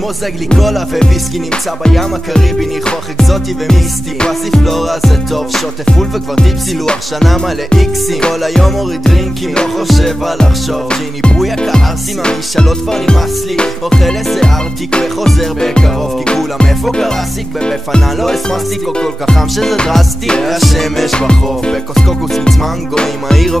מוזג לי קולה וויסקי נמצא בים הקריבי ניחוח אקזוטי ומיסטי. פסי פלורה זה טוב שוטה פול וכבר טיפסי לוח שנה מלא איקסים. כל היום מוריד דרינקים לא חושב על לחשוב. ג'יני בויה כעסי מהמשאלות כבר נמאס לי. אוכל איזה ארטיק וחוזר בקרוב כי כולם איפה קרסיק ובפנה לא אסמסטיק או כל כך חם שזה דרסטי השמש בחוף. בכוס קוקוס מיץ מנגו עם האירו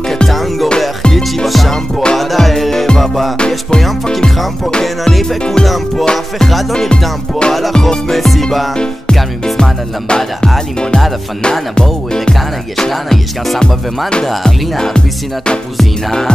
כטנגו ריח גיצ'י בשמפו. עד הערב הבא יש פה ים פאקינג חם פה כן אני וכולם פה אף אחד לא נרדם פה על החוף מסיבה. כאן ממזמן הלמבדה, הלימונדה, פננה, בואו לכאן, יש לנה, יש גם סמבה ומנדה, רינה, פיסינה, תפוזינה.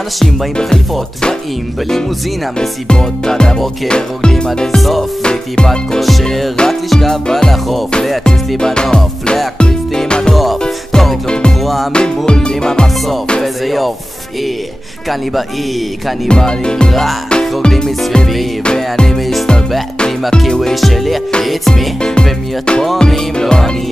אנשים באים בחליפות, באים בלימוזינה, מסיבות עד הבוקר, רוקדים עד אינסוף, בלי טיפת כושר, רק לשכב על החוף, להטיס לי בנוף, להקפיץ לי עם הטוב, טוב לקנות בחורה ממול עם המחשוף, איזה יופי, כאן לי באי, כאן לי בא לי רק, רוקדים מסביבי,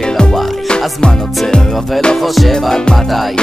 של הוואי, הזמן עוצר, ולא חושב עד מתי.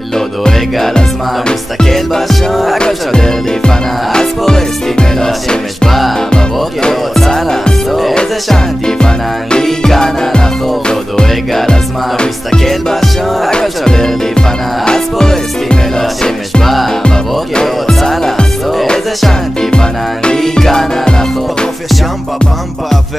לא דואג על הזמן, לא מסתכל בשעון, הכל שודר לפניי, אז פורס לי מלוא השמש באה בבוקר, רוצה לעשות איזה שנתי פנן לי כאן על החוף, לא דואג על הזמן, לא מסתכל בשעון, הכל שודר לפניי,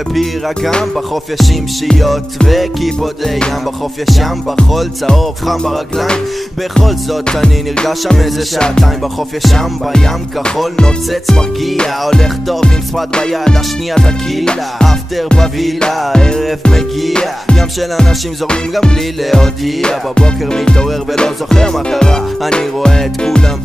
ובירה גם בחוף יש שמשיות וקיפודי ים בחוף יש ים בחול צהוב חם ברגליים. בכל זאת אני נרגש שם איזה שעתיים. בחוף יש ים בים כחול נוצץ מרגיע הולך טוב עם ספרד ביד השנייה טקילה אפטר בווילה ערב מגיע. ים של אנשים זורמים גם בלי להודיע. בבוקר מתעורר ולא זוכר מה קרה. אני רואה את כולם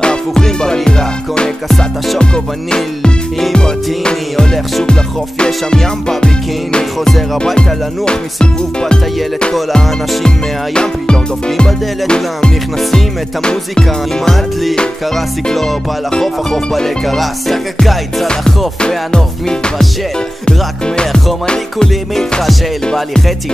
הפוכים בבירה קונה קסטה שוקו וניל עם מרטיני הולך שוב לחוף יש שם ים בביקיני. חוזר הביתה לנוח מסיבוב בטיילת כל האנשים מהים. פתאום דופקים בדלת כולם נכנסים את המוזיקה. נמאס לי קרסיק לא בא לחוף החוף בא לקרסיק רק הקיץ על החוף והנוף מתבשל. רק מהחום אני כולי מתחשל. בא לי חצי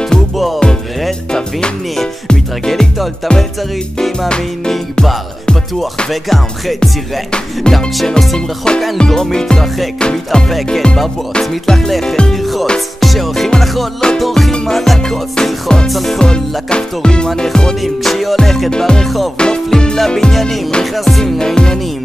טובו רד תביני. מתרגל את המלצרית עם המיני בר פתוח וגם חצי ריק. גם כשנוסעים רחוק אני לא מתרחק. מתאבקת בבוץ מתלכלכת לרחוץ. כשהולכים על החול לא דורכים על הקוץ. ללחוץ על כל הכפתורים הנכונים. כשהיא הולכת ברחוב נופלים לבניינים נכנסים לעניינים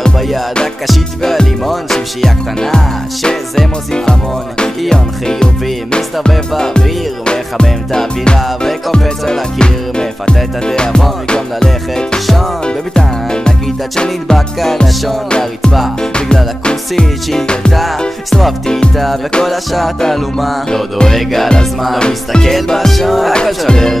ביד, הקשית והלימון שמשייה קטנה שזה מוסיף המון. עיון חיובי מסתובב באוויר מחמם את האווירה וקופץ על הקיר מפתה את התיאבון במקום ללכת לישון. בביתן עד שנדבק הלשון לרצפה בגלל הכוסית שהיא גלתה הסתובבתי איתה וכל השעה תעלומה. לא דואג על הזמן לא מסתכל בשעון הכל שודר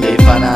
לפניי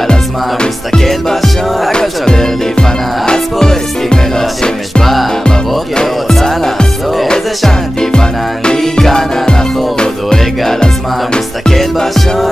על הזמן. לא מסתכל בשעון הכל שודר לפניי אז פורס לי מלוא השמש באה בבוקר רוצה לעשות. איזה שנתי פנן לי כאן על החור לא דואג על הזמן. לא מסתכל בשעון